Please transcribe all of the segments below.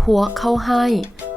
พัวเข้าให้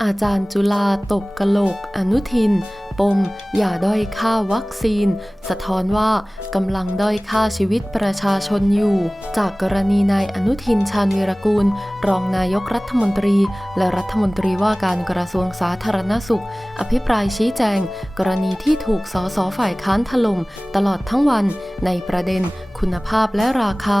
อาจารย์จุลาตบกระโหลกอนุทิน ปม อย่าด้อยค่าวัคซีน สะท้อนว่ากำลังด้อยค่าชีวิตประชาชนอยู่ จากกรณีนายอนุทินชาญวีรกูล รองนายกรัฐมนตรี และรัฐมนตรีว่าการกระทรวงสาธารณสุข อภิปรายชี้แจง กรณีที่ถูกสสฝ่ายค้านถล่มตลอดทั้งวัน ในประเด็น คุณภาพและราคา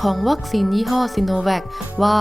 ของวัคซีนยี่ห้อซิโนแวคว่า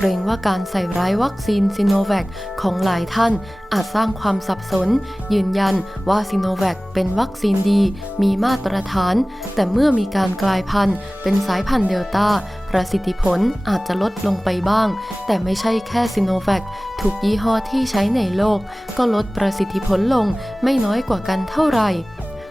เกรงว่าการใส่ร้ายวัคซีนซิโนแวคของหลายท่าน อาจสร้างความสับสน ยืนยันว่าซิโนแวคเป็นวัคซีนดี มีมาตรฐาน แต่เมื่อมีการกลายพันธุ์ เป็นสายพันธุ์เดลต้า ประสิทธิผลอาจจะลดลงไปบ้าง แต่ไม่ใช่แค่ซิโนแวคทุกยี่ห้อที่ใช้ในโลก ก็ลดประสิทธิผลลงไม่น้อยกว่ากันเท่าไหร่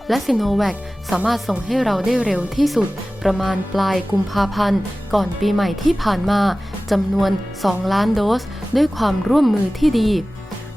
และซิโนแวคสามารถส่งให้เราได้เร็วที่สุด ประมาณปลายกุมภาพันธ์ ก่อนปีใหม่ที่ผ่านมา จำนวน 2 ล้านโดส ด้วยความร่วมมือที่ดี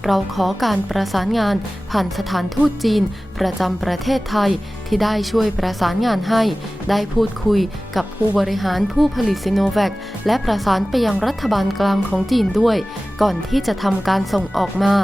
เราขอการประสานงานผ่านสถานทูตจีน ประจำประเทศไทยที่ได้ช่วยประสานงานให้ ได้พูดคุยกับผู้บริหารผู้ผลิตซิโนแวคและประสานไปยังรัฐบาลกลางของจีนด้วย ก่อนที่จะทำการส่งออกมา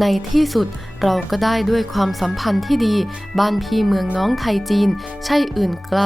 ในที่สุด เราก็ได้ด้วยความสัมพันธ์ที่ดี บ้านพี่เมืองน้องไทยจีน ใช่อื่นไกล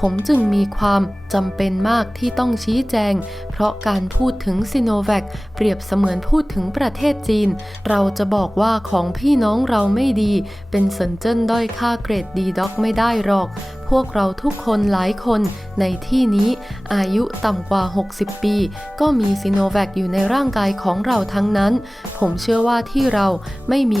ผมจึงมีความจำเป็นมากที่ต้องชี้แจง เพราะการพูดถึงซิโนแวคเปรียบเสมือนพูดถึงประเทศจีน เราจะบอกว่าของพี่น้องเราไม่ดี เป็นเซินเจิ้นด้อยค่าเกรดดีด็อกไม่ได้หรอก พวกเราทุกคนหลายคนในที่นี้อายุต่ำกว่า 60 ปี ก็มีซิโนแวคอยู่ในร่างกายของเราทั้งนั้น ผมเชื่อว่าที่เราไม่มี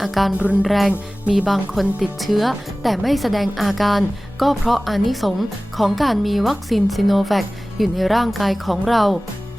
อาการรุนแรง มีบางคนติดเชื้อ แต่ไม่แสดงอาการ ก็เพราะอานิสงของการมีวัคซีนซิโนแวคอยู่ในร่างกายของเรา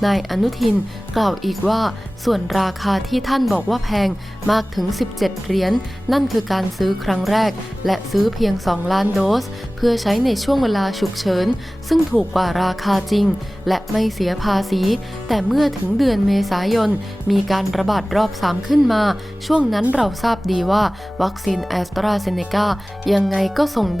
นายอนุทินกล่าวอีกว่า ส่วนราคาที่ท่านบอกว่าแพงมากถึง 17 เหรียญนั่นคือการซื้อครั้งแรก และซื้อเพียง 2 ล้านโดส เพื่อใช้ในช่วงเวลาฉุกเฉิน ซึ่งถูกกว่าราคาจริง และไม่เสียภาษี แต่เมื่อถึงเดือนเมษายน มีการระบาดรอบ 3 ขึ้นมา ช่วงนั้นเราทราบดีว่าวัคซีนแอสตราเซเนกายังไงก็ส่งเ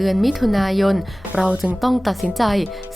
ดือนมิถุนายน เราจึงต้องตัดสินใจ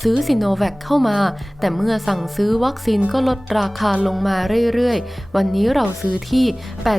ซื้อซิโนแวคเข้ามา แต่เมื่อสั่งซื้อวัคซีนก็ลดราคาลงมาเรื่อยๆวันนี้เราซื้อที่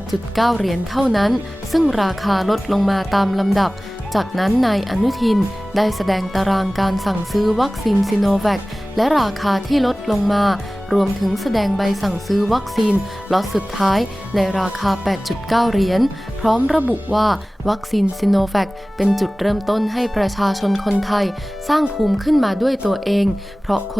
8.9 เหรียญเท่านั้น ซึ่งราคาลดลงมาตามลำดับ จากนั้นนายอนุทิน ได้แสดงตารางการสั่งซื้อวัคซีนซิโนแวคและราคาที่ลดลงมา รวมถึงแสดงใบสั่งซื้อวัคซีนล็อตสุดท้ายในราคา 8.9 เหรียญ พร้อมระบุว่าวัคซีนซิโนแวคเป็นจุดเริ่มต้นให้ประชาชนคนไทย สร้างภูมิขึ้นมาด้วยตัวเอง เพราะค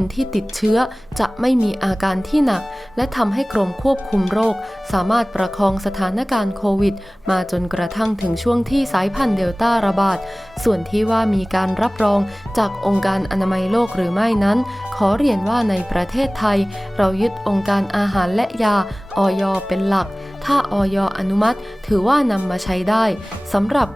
นที่ติดเชื้อจะไม่มีอาการที่หนัก และทำให้กรมควบคุมโรค สามารถประคองสถานการณ์โควิด มาจนกระทั่งถึงช่วงที่สายพันธุ์เดลต้าระบาด ส่วนที่ว่ามีการการรับรองจากองค์การอนามัยโลกหรือไม่นั้น ขอเรียนว่าในประเทศไทย เรายึดองค์การอาหารและยาออยเป็นหลัก ถ้าออยอนุมัติ ถือว่านำมาใช้ได้สำหรับ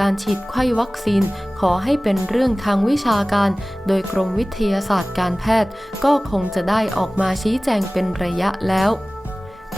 การฉีดไข้วัคซีน ขอให้เป็นเรื่องทางวิชาการ โดยกรมวิทยาศาสตร์การแพทย์ ก็คงจะได้ออกมาชี้แจงเป็นระยะแล้ว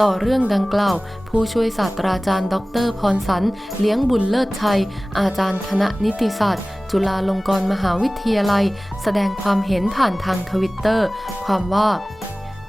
ต่อเรื่องดังกล่าว ผู้ช่วยศาสตราจารย์ ดรพรสันเลี้ยงบุญเลิศชัย อาจารย์คณะนิติศาสตร์ จุฬาลงกรณ์มหาวิทยาลัย แสดงความเห็นผ่านทางทวิตเตอร์ ความว่า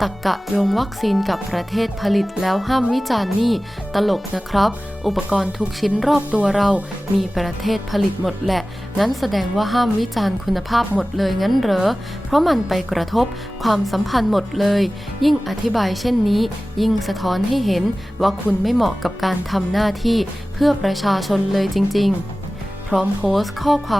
ตักกะโยงวัคซีนกับประเทศผลิตแล้วห้ามวิจารณ์นี่ ตลกนะครับ อุปกรณ์ทุกชิ้นรอบตัวเรา มีประเทศผลิตหมดแหละ งั้นแสดงว่าห้ามวิจารณ์คุณภาพหมดเลยงั้นเหรอ เพราะมันไปกระทบความสัมพันธ์หมดเลย ยิ่งอธิบายเช่นนี้ ยิ่งสะท้อนให้เห็นว่าคุณไม่เหมาะกับการทำหน้าที่เพื่อประชาชนเลยจริง ๆ พร้อมโพสต์ข้อควา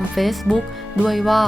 ม Facebook ด้วยว่า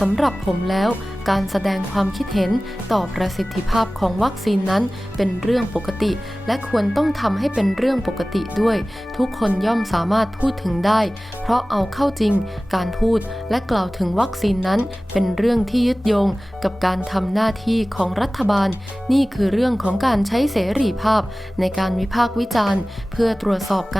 สำหรับผมแล้ว การแสดงความคิดเห็นต่อประสิทธิภาพของวัคซีนนั้นเป็นเรื่องปกติ และควรต้องทำให้เป็นเรื่องปกติด้วย ทุกคนย่อมสามารถพูดถึงได้ เพราะเอาเข้าจริง การพูดและกล่าวถึงวัคซีนนั้น เป็นเรื่องที่ยึดโยงกับการทำหน้าที่ของรัฐบาล นี่คือเรื่องของการใช้เสรีภาพ ในการวิพากษ์วิจารณ์ เพื่อตรวจสอบก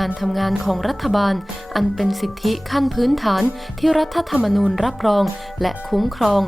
ารทำงานของรัฐบาล อันเป็นสิทธิขั้นพื้นฐานที่รัฐธรรมนูญรับรองและคุ้มครอง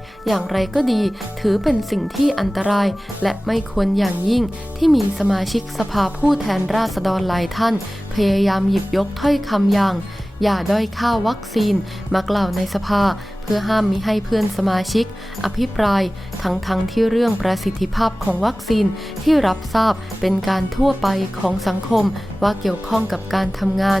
อย่างไรก็ดี ถือเป็นสิ่งที่อันตราย และไม่ควรอย่างยิ่งที่มีสมาชิกสภาผู้แทนราษฎรหลายท่าน พยายามหยิบยกถ้อยคำอย่างอย่าด้อยค่าวัคซีนมากล่าวในสภา เพื่อห้ามมิให้เพื่อนสมาชิก อภิปราย ทั้งทั้งที่เรื่องประสิทธิภาพของวัคซีนที่รับทราบเป็นการทั่วไปของสังคม ว่าเกี่ยวข้องกับการทำงาน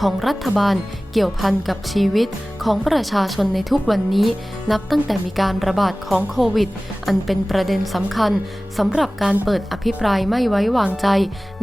ของรัฐบาล เกี่ยวพันกับชีวิต ของประชาชนในทุกวันนี้ นับตั้งแต่มีการระบาดของโควิด อันเป็นประเด็นสำคัญสำหรับการเปิดอภิปรายไม่ไว้วางใจ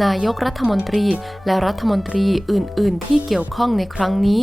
นายกรัฐมนตรี และรัฐมนตรีอื่น ๆ ที่เกี่ยวข้องในครั้งนี้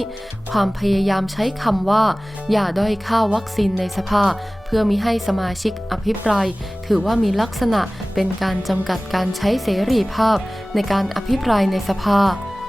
ความพยายามใช้คำว่า อย่าด้อยค่าวัคซีนในสภา เพื่อมิให้สมาชิกอภิปราย ถือว่ามีลักษณะเป็นการจำกัดการใช้เสรีภาพ ในการอภิปรายในสภา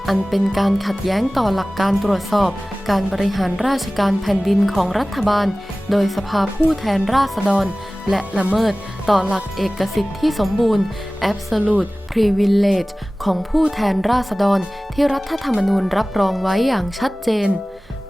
อันเป็นการขัดแย้งต่อหลักการตรวจสอบ การบริหารราชการแผ่นดินของรัฐบาล โดยสภาผู้แทนราษฎร และละเมิดต่อหลักเอกสิทธิ์ที่สมบูรณ์ absolute privilege ของผู้แทนราษฎรที่รัฐธรรมนูญรับรองไว้อย่างชัดเจน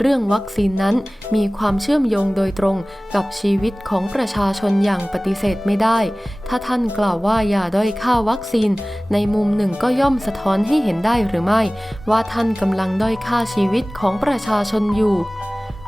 เรื่องวัคซีนนั้นมีความเชื่อมโยงโดยตรงกับชีวิตของประชาชนอย่างปฏิเสธไม่ได้ ถ้าท่านกล่าวว่าอย่าด้อยค่าวัคซีน ในมุมหนึ่งก็ย่อมสะท้อนให้เห็นได้หรือไม่ ว่าท่านกำลังด้อยค่าชีวิตของประชาชนอยู่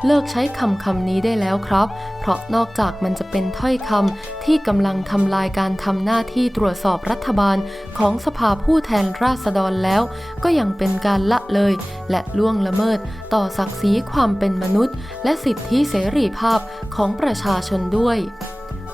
เลิกใช้คำคำนี้ได้แล้วครับ เพราะนอกจากมันจะเป็นถ้อยคำที่กำลังทำลายการทำหน้าที่ตรวจสอบรัฐบาลของสภาผู้แทนราษฎรแล้ว ก็ยังเป็นการละเลย และล่วงละเมิด ต่อศักดิ์ศรีความเป็นมนุษย์ และสิทธิเสรีภาพของประชาชนด้วย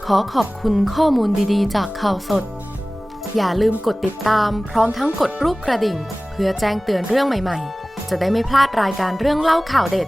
ขอขอบคุณข้อมูลดีๆ จากข่าวสด อย่าลืมกดติดตาม พร้อมทั้งกดรูปกระดิ่ง เพื่อแจ้งเตือนเรื่องใหม่ๆ จะได้ไม่พลาดรายการเรื่องเล่าข่าวเด็ด